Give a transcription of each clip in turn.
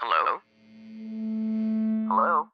Hello? Hello?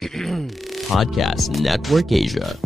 Podcast Network Asia.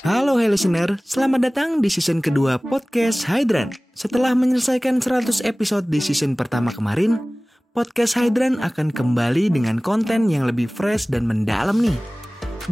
Halo hey listener, selamat datang di season kedua podcast Hydran. Setelah menyelesaikan 100 episode di season pertama kemarin, podcast Hydran akan kembali dengan konten yang lebih fresh dan mendalam nih.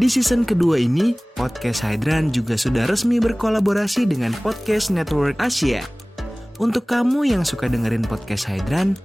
Di season kedua ini, podcast Hydran juga sudah resmi berkolaborasi dengan Podcast Network Asia. Untuk kamu yang suka dengerin podcast Hydran,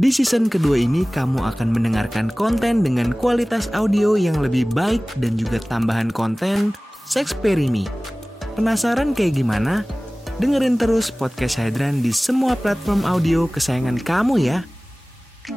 di season kedua ini kamu akan mendengarkan konten dengan kualitas audio yang lebih baik dan juga tambahan konten Sexperimi. Penasaran kayak gimana? Dengerin terus podcast Hydran di semua platform audio kesayangan kamu ya.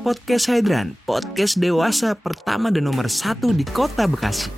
Podcast Hydran, podcast dewasa pertama dan nomor satu di kota Bekasi.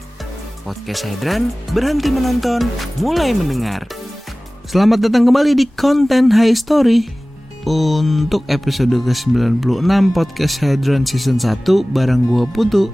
Podcast Hydran, berhenti menonton, mulai mendengar. Selamat datang kembali di konten High Story. Untuk episode ke-96 Podcast Hydran Season 1 Bareng gua Putu.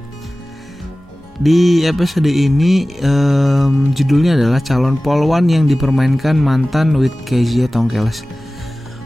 Di episode ini um, Judulnya adalah Calon Polwan yang dipermainkan mantan with Kezia Tongkeles.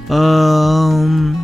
Um,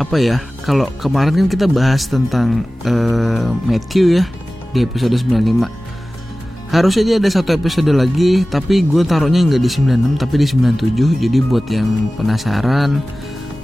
Apa ya Kalau kemarin kan kita bahas tentang uh, Matthew ya Di episode 95 harusnya dia ada satu episode lagi tapi gue taruhnya nggak di 96 tapi di 97 jadi buat yang penasaran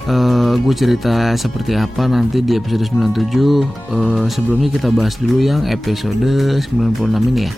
uh, gue cerita seperti apa nanti di episode 97 uh, sebelumnya kita bahas dulu yang episode 96 ini ya.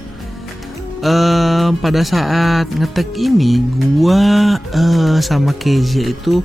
Uh, pada saat ngetek ini gue uh, sama Kezia itu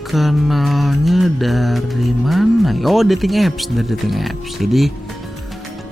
kenalnya dari mana oh dating apps dari dating apps. Jadi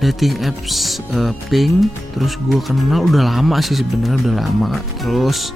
dating apps uh, Pink terus gue kenal udah lama sih sebenarnya udah lama terus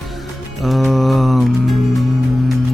um,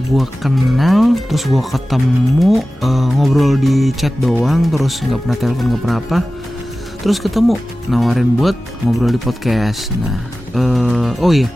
gue kenal terus gue ketemu uh, ngobrol di chat doang terus nggak pernah telepon nggak pernah apa terus ketemu nawarin buat ngobrol di podcast nah uh, oh iya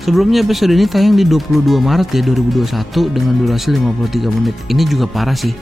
Sebelumnya episode ini tayang di 22 Maret ya 2021 dengan durasi 53 menit. Ini juga parah sih.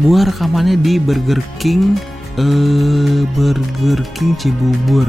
Gua rekamannya di Burger King uh, Burger King Cibubur.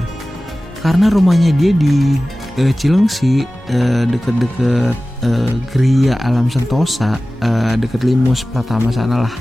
Karena rumahnya dia di uh, Cilengsi uh, deket-deket uh, Gria Alam Sentosa uh, deket Limus Pratama sana lah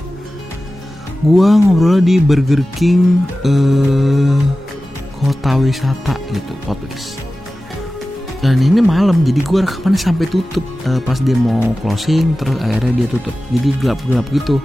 gua ngobrol di Burger King uh, kota wisata gitu Kotwis dan ini malam jadi gue rekamannya sampai tutup. Uh, pas dia mau closing terus akhirnya dia tutup. Jadi gelap-gelap gitu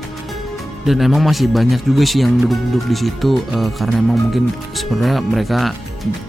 dan emang masih banyak juga sih yang duduk-duduk di situ uh, karena emang mungkin sebenarnya mereka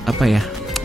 apa ya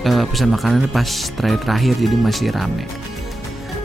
uh, pesan makanannya pas terakhir-terakhir jadi masih rame.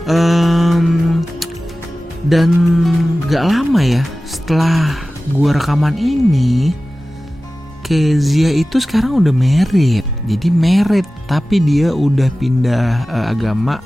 Um, dan gak lama ya setelah gua rekaman ini Kezia itu sekarang udah merit. Jadi merit tapi dia udah pindah uh, agama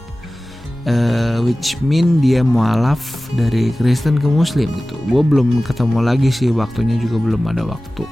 uh, which mean dia mualaf dari Kristen ke Muslim gitu. Gue belum ketemu lagi sih waktunya juga belum ada waktu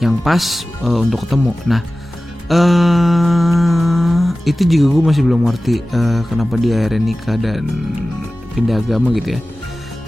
yang pas uh, untuk ketemu. Nah uh, itu juga gue masih belum ngerti uh, kenapa dia akhirnya nikah dan pindah agama gitu ya.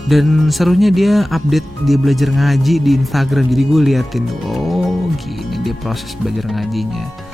Dan serunya dia update dia belajar ngaji di Instagram jadi gue liatin oh gini dia proses belajar ngajinya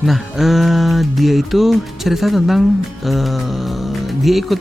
Nah, uh, dia itu cerita tentang uh, dia ikut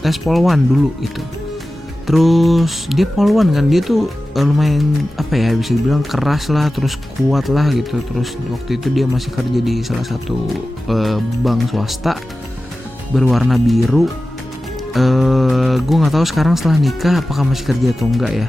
tes polwan dulu itu. Terus dia polwan kan dia tuh uh, lumayan apa ya bisa dibilang keras lah, terus kuat lah gitu. Terus waktu itu dia masih kerja di salah satu uh, bank swasta berwarna biru. Uh, gue nggak tahu sekarang setelah nikah apakah masih kerja atau enggak ya.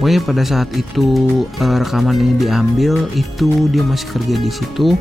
Pokoknya pada saat itu uh, rekaman ini diambil itu dia masih kerja di situ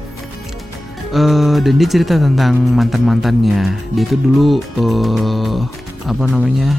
uh, dan dia cerita tentang mantan mantannya dia itu dulu uh, apa namanya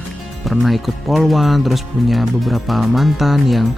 pernah ikut polwan terus punya beberapa mantan yang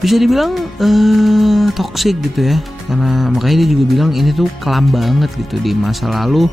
bisa dibilang uh, toxic gitu ya. Karena makanya dia juga bilang ini tuh kelam banget gitu di masa lalu.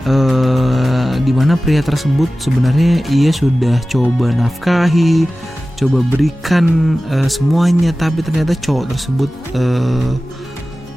Eh, di mana pria tersebut sebenarnya ia sudah coba nafkahi, coba berikan eh, semuanya, tapi ternyata cowok tersebut eh,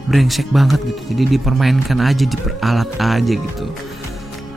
brengsek banget gitu. Jadi dipermainkan aja, diperalat aja gitu.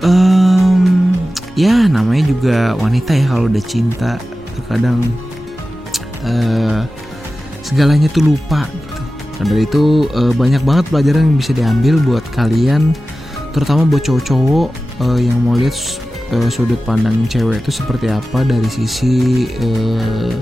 Em, ya namanya juga wanita ya kalau udah cinta terkadang eh, segalanya tuh lupa gitu. Dari itu eh, banyak banget pelajaran yang bisa diambil buat kalian, terutama buat cowok-cowok eh, yang mau lihat eh, sudut pandang cewek itu seperti apa dari sisi eh,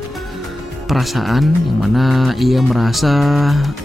perasaan yang mana ia merasa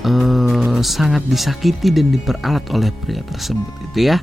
eh, sangat disakiti dan diperalat oleh pria tersebut itu ya.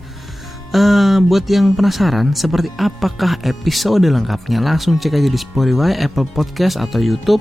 Eh, buat yang penasaran seperti apakah episode lengkapnya langsung cek aja di Spotify, Apple Podcast atau YouTube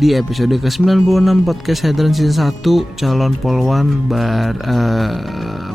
di episode ke-96 podcast Hedron Season 1 calon polwan bar, eh,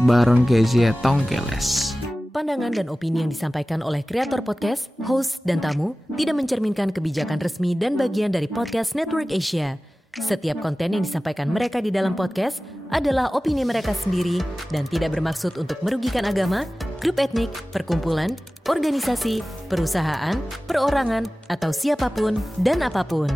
bareng Kezia Tongkeles. Pandangan dan opini yang disampaikan oleh kreator podcast, host, dan tamu tidak mencerminkan kebijakan resmi dan bagian dari podcast Network Asia. Setiap konten yang disampaikan mereka di dalam podcast adalah opini mereka sendiri dan tidak bermaksud untuk merugikan agama, grup etnik, perkumpulan, organisasi, perusahaan, perorangan, atau siapa pun dan apa pun.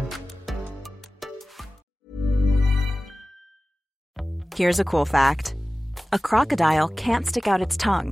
Here's a cool fact a crocodile can't stick out its tongue.